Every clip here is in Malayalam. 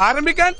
ആരംഭിക്കാൻ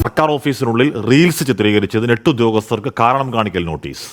സർക്കാർ ഓഫീസിനുള്ളിൽ റീൽസ് ചിത്രീകരിച്ചതിന് എട്ട് ഉദ്യോഗസ്ഥർക്ക് കാരണം കാണിക്കൽ നോട്ടീസ്.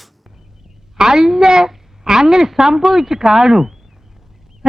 അല്ല അങ്ങനെ സംഭവിച്ചു കാണൂ.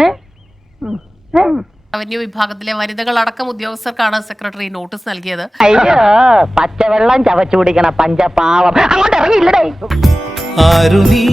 ഏ? റവന്യൂ വിഭാഗത്തിലെ വനിതകൾ അടക്കം ഉദ്യോഗസ്ഥർക്കാണ് സെക്രട്ടറി നോട്ടീസ് നൽകിയത്. അയ്യോ പച്ചവെള്ളം ചവച്ചു കുടിക്കണ പഞ്ചപാവം. അങ്ങോട്ട് ഇറങ്ങിയില്ലടേ ആരു നീ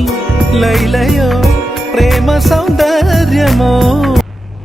ലൈലയോ പ്രേമ സൗന്ദര്യമോ?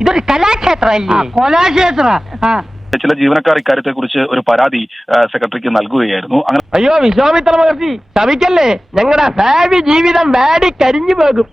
ഇതൊരു കലാക്ഷേത്രമല്ലേ? കലാക്ഷേത്ര. ആ. ചില ജീവനക്കാർ ഇക്കാര്യത്തെ കുറിച്ച് ഒരു പരാതി സെക്രട്ടറിക്ക് നൽകുകയായിരുന്നു. അങ്ങനെ അയ്യോ വിശ്വാമിത്ര മഹർഷി ശവിക്കല്ലേ? ഞങ്ങളുടെ ഭാവി ജീവിതം വാടി കരിഞ്ഞു പോകും.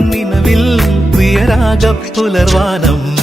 നീയാണെൻ പ്രിയരാഗ പുലർവാനം.